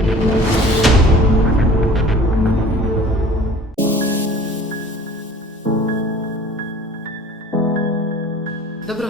Доброго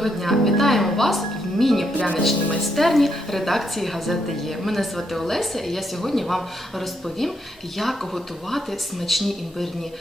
дня! Вітаємо вас в міні-пряничній майстерні редакції газети Є. Мене звати Олеся, і я сьогодні вам розповім, як готувати смачні імбирні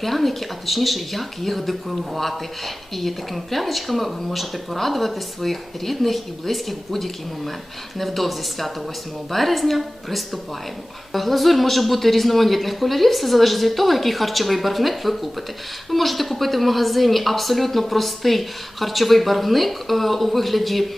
пряники, а точніше, як їх декорувати. І такими пряничками ви можете порадувати своїх рідних і близьких в будь-який момент. Невдовзі свято 8 березня приступаємо. Глазурь може бути різноманітних кольорів, все залежить від того, який харчовий барвник ви купите. Ви можете купити в магазині абсолютно простий харчовий барвник е, у вигляді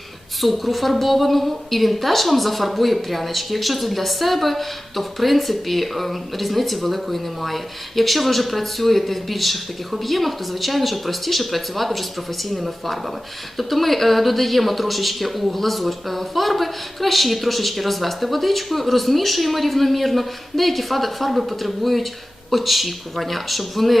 цукру фарбованого, і він теж вам зафарбує прянички. Якщо це для себе, то в принципі е, різниці великої немає. Якщо ви вже працюєте в більших таких об'ємах, то звичайно що простіше працювати вже з професійними фарбами. Тобто ми е, додаємо трошечки у глазурь е, фарби, краще її трошечки розвести водичкою, розмішуємо рівномірно. Деякі фарби потребують очікування, щоб вони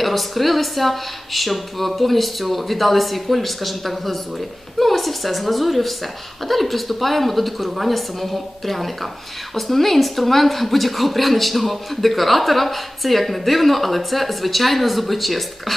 розкрилися, щоб повністю віддали свій колір, скажімо так, глазурі. Ну ось і все, з глазур'ю все. А далі приступаємо до декорування самого пряника. Основний інструмент будь-якого пряничного декоратора це як не дивно, але це звичайна зубочистка.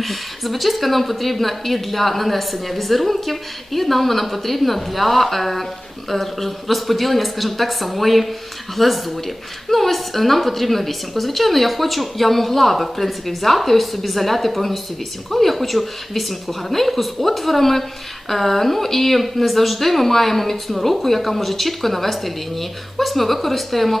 Зубочистка нам потрібна і для нанесення візерунків, і нам вона потрібна для е, е, розподілення, скажімо так, самої глазурі. Ну ось е, нам потрібно вісімку. Звичайно, я хочу, я могла би в принципі взяти ось собі заляти повністю вісімку. Але я хочу вісімку гарненьку з отворами. Е, ну і не завжди ми маємо міцну руку, яка може чітко навести лінії. Ось ми використаємо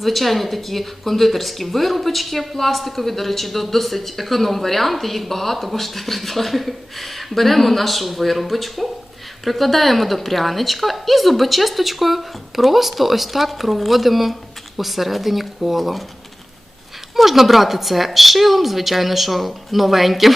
звичайні такі кондитерські вирубочки пластикові. До речі, досить економ варіанти, їх багато можете придбати. Беремо нашу вирубочку. Прикладаємо до пряничка і зубочисточкою просто ось так проводимо усередині коло. Можна брати це шилом, звичайно, що новеньким.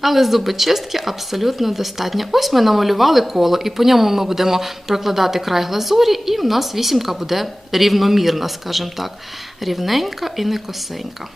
Але зубочистки абсолютно достатньо. Ось ми намалювали коло, і по ньому ми будемо прокладати край глазурі, і в нас вісімка буде рівномірна, скажімо так. Рівненька і не косенька.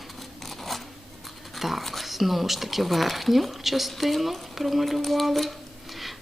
Так, знову ж таки верхню частину промалювали.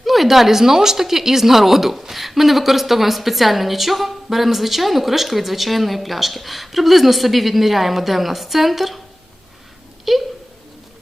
Ну і далі знову ж таки із народу. Ми не використовуємо спеціально нічого, беремо звичайну кришку від звичайної пляшки. Приблизно собі відміряємо, де в нас центр, і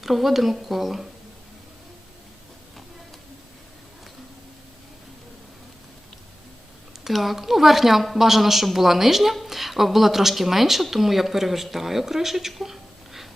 проводимо коло. Так, ну верхня бажано, щоб була нижня, була трошки менша, тому я перевертаю кришечку.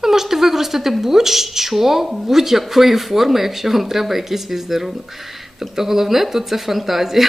Ви можете використати будь-що, будь-якої форми, якщо вам треба якийсь візерунок. Тобто головне тут це фантазія.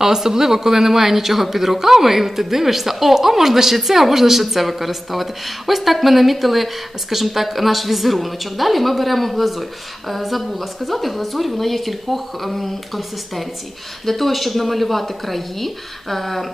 А особливо, коли немає нічого під руками, і ти дивишся, о, а можна ще це, а можна ще це використовувати. Ось так ми намітили, скажімо так, наш візеруночок. Далі ми беремо глазурь. Е, Забула сказати, глазурь вона є кількох ем, консистенцій. Для того, щоб намалювати краї, е,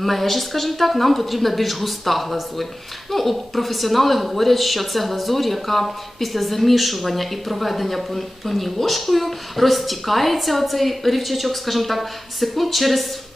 межі, скажімо так, нам потрібна більш густа глазурь. Ну, професіонали говорять, що це глазурь, яка після замішування і проведення по, ній ложкою розтікається оцей рівчачок, скажімо так, секунд через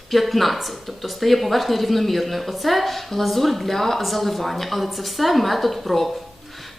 15, тобто стає поверхня рівномірною. Оце глазур для заливання, але це все метод проб.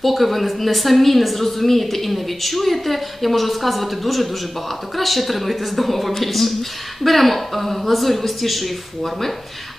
Поки ви не, самі не зрозумієте і не відчуєте, я можу розказувати дуже-дуже багато. Краще тренуйтесь вдома побільше. Беремо е, глазурь густішої форми,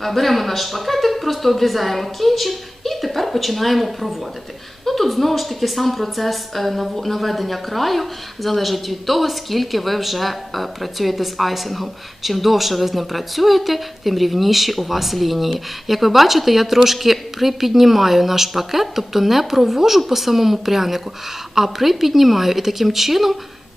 е, беремо наш пакетик, просто обрізаємо кінчик і тепер починаємо проводити. Ну тут знову ж таки сам процес е, наведення краю залежить від того, скільки ви вже е, працюєте з айсингом. Чим довше ви з ним працюєте, тим рівніші у вас лінії. Як ви бачите, я трошки припіднімаю наш пакет, тобто не провожу по самому прянику, а припіднімаю і таким чином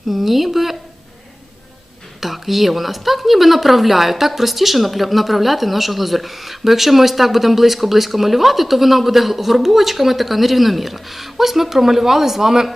ніби так, є у нас. Так, ніби направляю. Так простіше направляти нашу глазурь. Бо якщо ми ось так будемо близько-близько малювати, то вона буде горбочками така нерівномірна. Ось ми промалювали з вами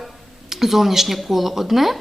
зовнішнє коло одне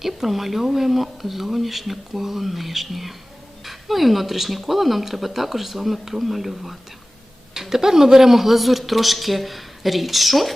і промальовуємо зовнішнє коло нижнє. Ну і внутрішнє коло нам треба також з вами промалювати. Тепер ми беремо глазурь трошки рідшу,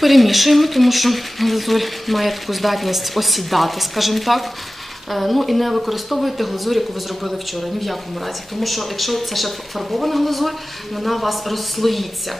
перемішуємо, тому що глазурь має таку здатність осідати, скажімо так. Е, Ну і не використовуйте глазурь, яку ви зробили вчора, ні в якому разі. Тому що якщо це ще фарбована глазур, вона у вас розслоїться.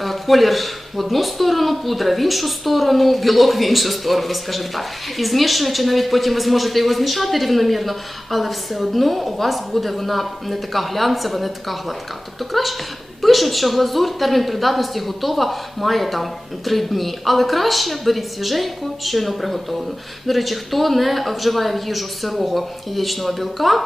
е, колір в одну сторону, пудра в іншу сторону, білок в іншу сторону, скажімо так. І змішуючи, навіть потім ви зможете його змішати рівномірно, але все одно у вас буде вона не така глянцева, не така гладка. Тобто краще пишуть, що глазурь термін придатності готова має там 3 дні. Але краще беріть свіженьку, щойно приготовлену. До речі, хто не вживає в їжу сирого яєчного білка,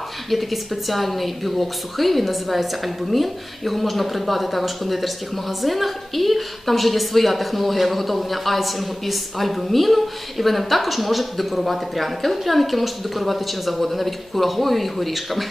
є такий спеціальний білок сухий, він називається альбумін. Його можна придбати також в кондитерських магазинах, і там вже є своя технологія виготовлення айсінгу із альбуміну, і ви ним також можете декорувати пряники. Але пряники можете декорувати чим завгодно, навіть курагою і горішками.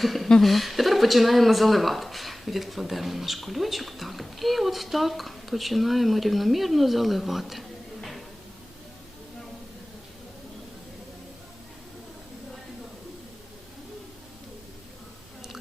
Тепер починаємо заливати. Відкладемо наш кульочок, так. І от так починаємо рівномірно заливати.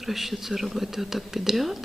Краще це робити отак підряд.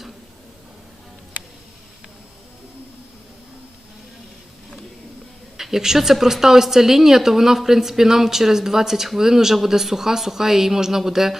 Якщо це проста ось ця лінія, то вона, в принципі, нам через 20 хвилин вже буде суха, суха, і її можна буде,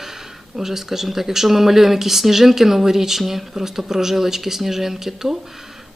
вже, скажімо так, якщо ми малюємо якісь сніжинки новорічні, просто прожилочки сніжинки, то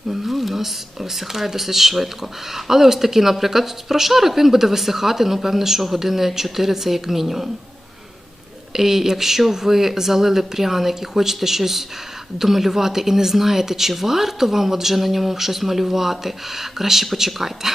вона у нас висихає досить швидко. Але ось такий, наприклад, прошарок він буде висихати, ну, певне, що години 4 це як мінімум. І якщо ви залили пряник і хочете щось домалювати і не знаєте, чи варто вам от вже на ньому щось малювати, краще почекайте.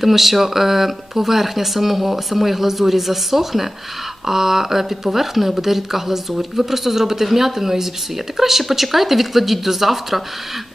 Тому що е, поверхня самого, самої глазурі засохне, а е, під поверхнею буде рідка глазурь. Ви просто зробите вм'ятину і зіпсуєте. Краще почекайте, відкладіть до завтра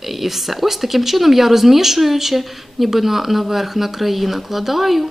і все. Ось таким чином я розмішуючи, ніби на, наверх на краї накладаю.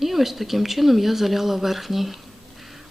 І ось таким чином я заляла верхній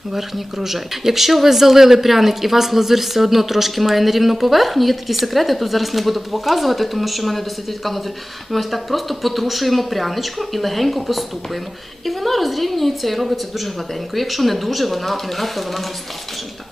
верхній кружей. Якщо ви залили пряник і у вас глазурь все одно трошки має нерівну поверхню, є такі секрети, тут зараз не буду показувати, тому що в мене досить рідка глазурь. Ми ось так просто потрушуємо пряничком і легенько постукуємо. І вона розрівнюється і робиться дуже гладенько. Якщо не дуже, вона не надто вона густа, скажімо так.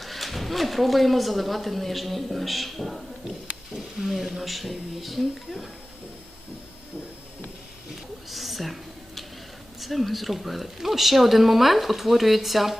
Ну і пробуємо заливати нижній наш низ нашої вісімки. Все. Це ми зробили. Ну, ще один момент утворюється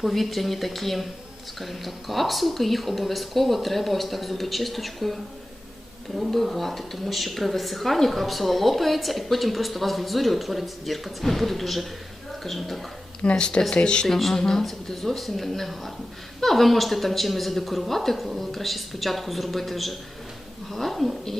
повітряні такі, скажімо так, капсулки. Їх обов'язково треба ось так зубочисточкою пробивати, тому що при висиханні капсула лопається і потім просто у вас в глазурі утвориться дірка. Це не буде дуже, скажімо так, Не естетично. естетично, Мгм. да, це буде зовсім не, не гарно. Ну, а ви можете там чимось задекорувати, але краще спочатку зробити вже гарно, і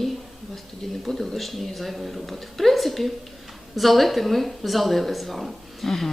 у вас тоді не буде лишньої зайвої роботи. В принципі, залити ми залили з вами.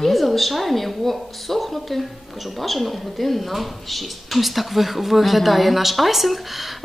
І залишаємо його сохнути, кажу, бажано годин на 6. Ось так виглядає виглядає наш айсинг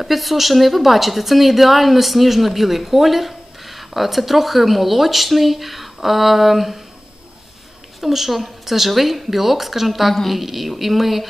підсушений. Ви бачите, це не ідеально сніжно-білий колір, це трохи молочний. тому що це живий білок, скажімо так, і, і, і ми,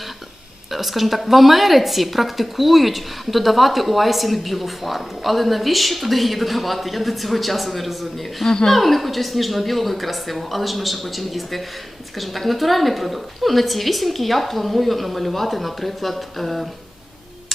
скажімо так, в Америці практикують додавати у айсінг білу фарбу. Але навіщо туди її додавати? Я до цього часу не розумію. Да, вони хочуть сніжно-білого і красивого, але ж ми ще хочемо їсти, скажімо так, натуральний продукт. Ну, на цій вісімки я планую намалювати, наприклад, е,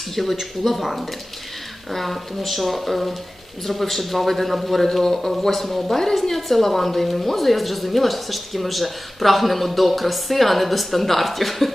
гілочку лаванди. Е, Тому що, е, зробивши два види набори до е, 8 березня, це лаванду і мімозу, я зрозуміла, що все ж таки ми вже прагнемо до краси, а не до стандартів.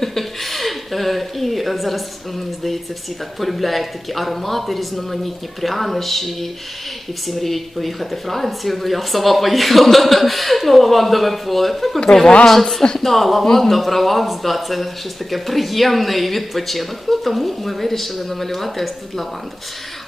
Е, І е, зараз, мені здається, всі так полюбляють такі аромати, різноманітні прянощі, і всі мріють поїхати в Францію. Ну, я сама поїхала на лавандове поле. Так от я Прованс. вирішила, Да, лаванда, прованс, да, це щось таке приємне і відпочинок. Ну тому ми вирішили намалювати ось тут лаванду.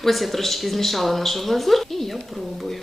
Ось я трошечки змішала нашу глазур і я пробую.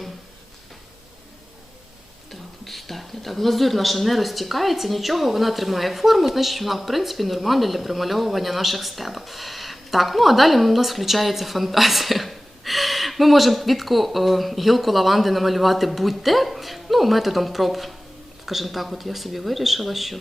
Так, достатньо. Так, глазурь наша не розтікається, нічого, вона тримає форму, значить вона, в принципі, нормальна для примальовування наших стебел. Так, ну а далі у нас включається фантазія. Ми можемо квітку, е, гілку лаванди намалювати будь-де, ну, методом проб. Скажімо так, от я собі вирішила, що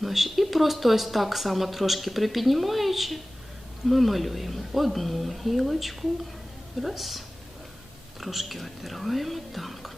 наші. І просто ось так само трошки припіднімаючи, ми малюємо одну гілочку. Раз. Трошки витираємо. Так.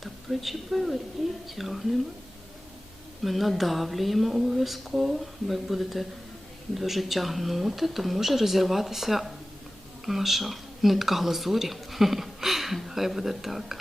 Так, причепили і тягнемо. Ми надавлюємо обов'язково, бо як будете дуже тягнути, то може розірватися наша нитка глазурі. Хай буде так.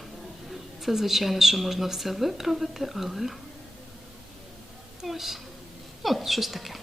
Це, звичайно, що можна все виправити, але ось, от щось таке.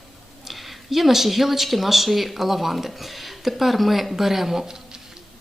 Є наші гілочки нашої лаванди. Тепер ми беремо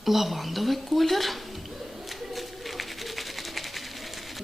лавандовий колір.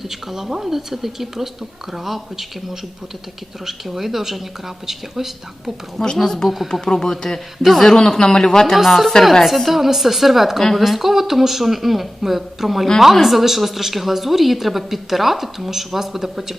Точка лаванди це такі просто крапочки, можуть бути такі трошки видовжені крапочки. Ось так, попробуємо. Можна збоку попробувати Да. візерунок намалювати на, серветці. Да, на се- серветка Мгм. обов'язково, тому що ну, ми промалювали, Мгм. залишилось трошки глазурі, її треба підтирати, тому що у вас буде потім,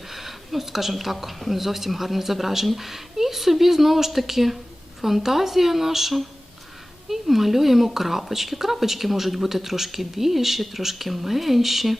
ну скажімо так, не зовсім гарне зображення. І собі знову ж таки фантазія наша. І малюємо крапочки. Крапочки можуть бути трошки більші, трошки менші,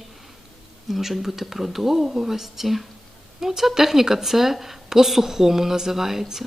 можуть бути продовгувасті. Ну, ця техніка це по-сухому називається.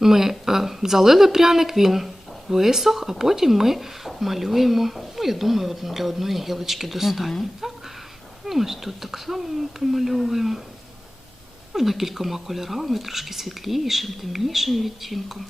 Ми е, залили пряник, він висох, а потім ми малюємо. Ну, я думаю, для одної гілочки достатньо. Мгм. Так? Ну, ось тут так само ми промальовуємо. Можна кількома кольорами, трошки світлішим, темнішим відтінком.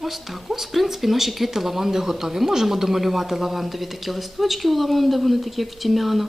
Ось так. Ось, в принципі, наші квіти лаванди готові. Можемо домалювати лавандові такі листочки у лаванди, вони такі, як в тім'яна,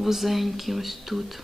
вузенькі, ось тут.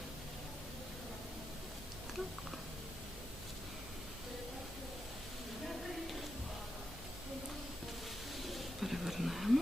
Перевернемо.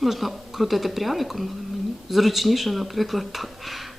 Можна крутити пряником, але мені зручніше, наприклад, так.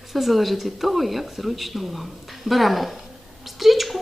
Все залежить від того, як зручно вам. Беремо стрічку,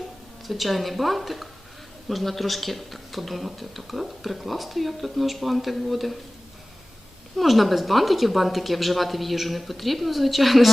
звичайний бантик. Можна трошки так подумати, так, прикласти, як тут наш бантик буде. Можна без бантиків, бантики вживати в їжу не потрібно, звичайно.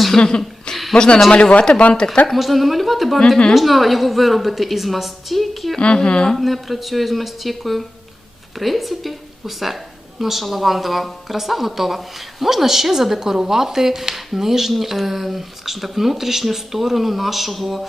Можна намалювати бантик, так? Можна намалювати бантик, можна його виробити із мастіки, але я не працюю з мастікою. В принципі, усе. Наша лавандова краса готова. Можна ще задекорувати нижні, е, скажімо так, внутрішню сторону нашого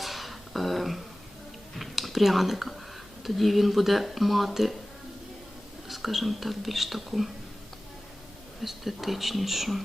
е, пряника. Тоді він буде мати, скажімо так, більш таку естетичнішу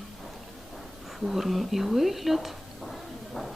форму і вигляд.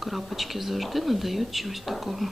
Крапочки завжди надають чогось такого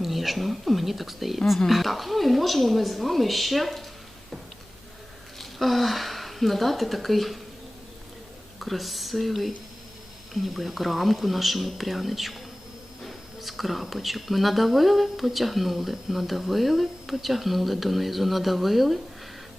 ніжного. Ну, мені так здається. Мгм. Так, ну і можемо ми з вами ще е, надати такий красивий, ніби як рамку нашому пряничку. З крапочок. Ми надавили, потягнули, надавили, потягнули донизу, надавили,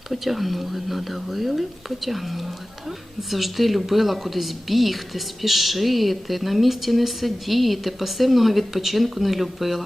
потягнули, надавили, потягнули. Так? Завжди любила кудись бігти, спішити, на місці не сидіти, пасивного відпочинку не любила.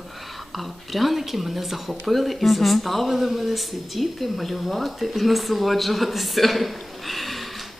А пряники мене захопили і Мгм. заставили мене сидіти, малювати і насолоджуватися.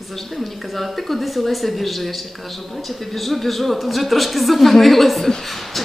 Завжди мені казали, ти кудись Олеся біжиш. Я кажу, бачите, біжу, біжу, а тут вже трошки зупинилася.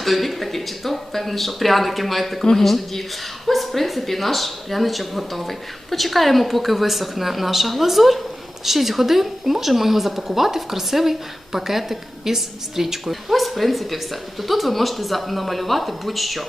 То вік такий, чи то певне, що пряники мають таку магічну дію. Ось, в принципі, наш пряничок готовий. Почекаємо, поки висохне наша глазурь. 6 годин і можемо його запакувати в красивий пакетик із стрічкою. Ось, в принципі, все. Тобто тут ви можете намалювати будь-що.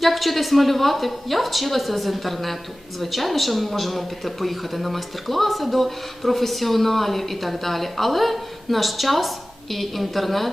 Як вчитись малювати? Я вчилася з інтернету. Звичайно, що ми можемо піти поїхати на майстер-класи до професіоналів і так далі. Але наш час і інтернет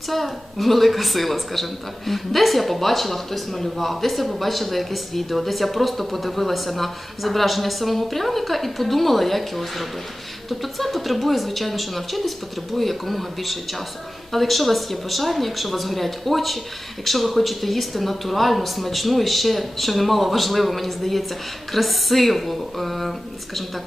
це велика сила, скажімо так. Десь я побачила, хтось малював, десь я побачила якесь відео, десь я просто подивилася на зображення самого пряника і подумала, як його зробити. Тобто це потребує, звичайно, що навчитись потребує якомога більше часу. Але якщо у вас є бажання, якщо у вас горять очі, якщо ви хочете їсти натуральну, смачну і ще, що немало важливо, мені здається, красиву, е, скажімо так,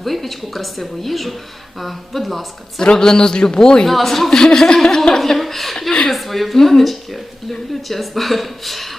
випічку, красиву їжу, е, будь ласка, це Зроблено з любов'ю. Да, зроблю з любов'ю. Люблю свої прянички, люблю чесно.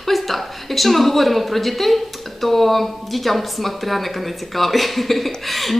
Ось так. Якщо ми говоримо про дітей, то дітям смак пряника не цікавий.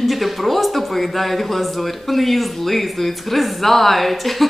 Діти просто поїдають глазурь, вони її злизують, згризають.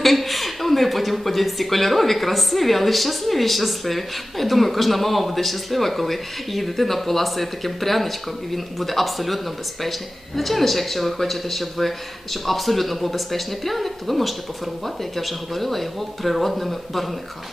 Вони потім ходять всі кольорові, красиві, але щасливі, щасливі. Ну, я думаю, кожна мама буде щаслива, коли її дитина поласує таким пряничком, і він буде абсолютно безпечний. Звичайно ж, якщо ви хочете, щоб ви щоб абсолютно був безпечний пряник, то ви можете пофарбувати, як я вже говорила, його природними барвниками.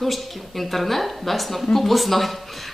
Знову ж таки, інтернет дасть нам купу знань.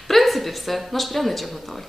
В принципі, все, наш пряничок готовий.